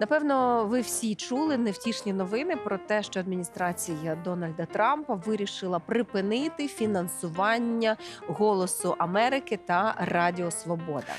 Напевно, ви всі чули невтішні новини про те, що адміністрація Дональда Трампа вирішила припинити фінансування голосу Америки та Радіо Свобода.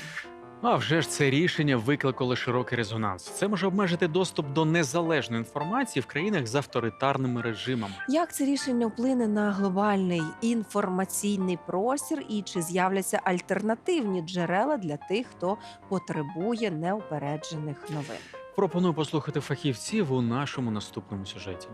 А вже ж це рішення викликало широкий резонанс. Це може обмежити доступ до незалежної інформації в країнах з авторитарними режимами. Як це рішення вплине на глобальний інформаційний простір, і чи з'являться альтернативні джерела для тих, хто потребує неупереджених новин? Пропоную послухати фахівців у нашому наступному сюжеті.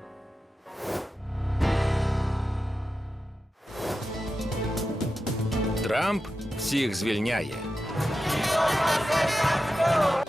Трамп всіх звільняє.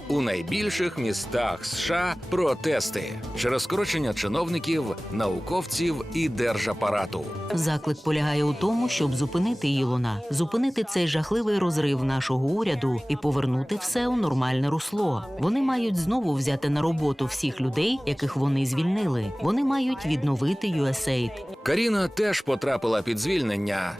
У найбільших містах США протести через скорочення чиновників, науковців і держапарату. Заклик полягає у тому, щоб зупинити Ілона, зупинити цей жахливий розрив нашого уряду і повернути все у нормальне русло. Вони мають знову взяти на роботу всіх людей, яких вони звільнили. Вони мають відновити USAID. Каріна теж потрапила під звільнення.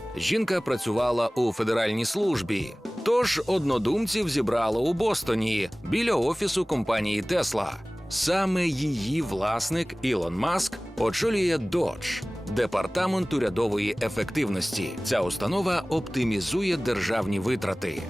Жінка працювала у федеральній службі. Тож однодумців зібрала у Бостоні біля офісу компанії Тесла. Саме її власник Ілон Маск очолює Dodge – департамент урядової ефективності. Ця установа оптимізує державні витрати.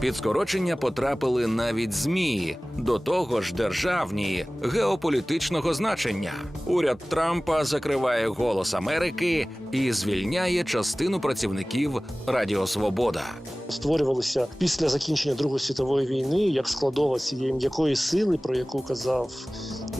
Під скорочення потрапили навіть змі, до того ж державні геополітичного значення. Уряд Трампа закриває голос Америки і звільняє частину працівників Радіо Свобода. створювалися після закінчення Другої світової війни як складова цієї м'якої сили, про яку казав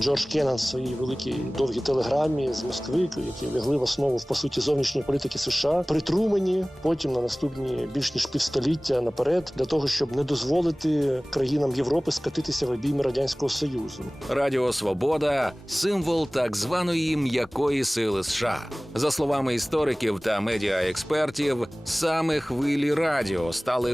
Джордж Кеннан в своїй великій довгій телеграмі з Москви, які лягли в основу по суті зовнішньої політики США, при Трумені, потім на наступні більш ніж півстоліття наперед, для того, щоб не дозволити країнам Європи скатитися в обійми радянського союзу. Радіо Свобода символ так званої м'якої сили США. За словами істориків та медіаекспертів, саме хвилі радіо стали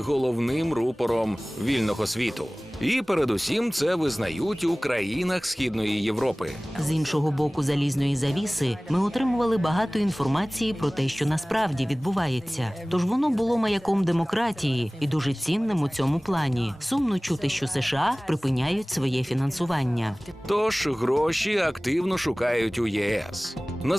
головним рупором вільного світу. І передусім це визнають у країнах Східної Європи. З іншого боку залізної завіси ми отримували багато інформації про те, що насправді відбувається. Тож воно було маяком демократії і дуже цінним у цьому плані. Сумно чути, що США припиняють своє фінансування. Тож гроші активно шукають у ЄС. На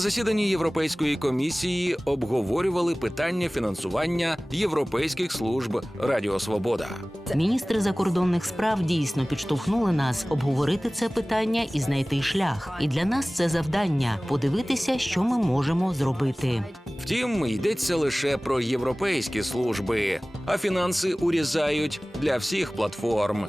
засіданні Європейської комісії обговорювали питання фінансування європейських служб Радіо Свобода. Міністри закордонних справ дійсно підштовхнули нас обговорити це питання і знайти шлях. І для нас це завдання подивитися, що ми можемо зробити. Втім, йдеться лише про європейські служби, а фінанси урізають для всіх платформ,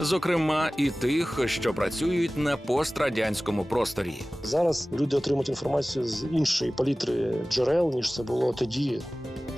зокрема і тих, що працюють на пострадянському просторі. Зараз люди отримують інформацію з іншої палітри джерел, ніж це було тоді.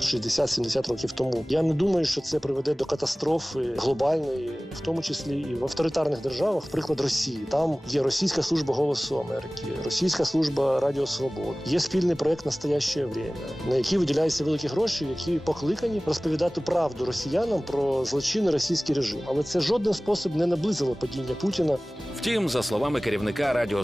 60-70 років тому я не думаю, що це приведе до катастрофи глобальної, в тому числі і в авторитарних державах. Приклад Росії. Там є російська служба голосу Америки, російська служба Радіо Свобод. Є спільний проект Настояще время, на який виділяються великі гроші, які покликані розповідати правду росіянам про злочинний російський режим. Але це жодним спосіб не наблизило падіння Путіна Втім, за словами керівника Радіо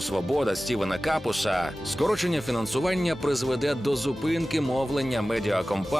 Свобода Стівена Капуса, скорочення фінансування призведе до зупинки мовлення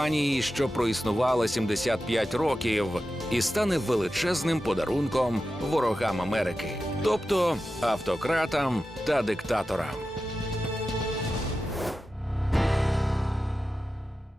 медіакомпанії, що проіснувала 75 років, і стане величезним подарунком ворогам Америки, тобто автократам та диктаторам.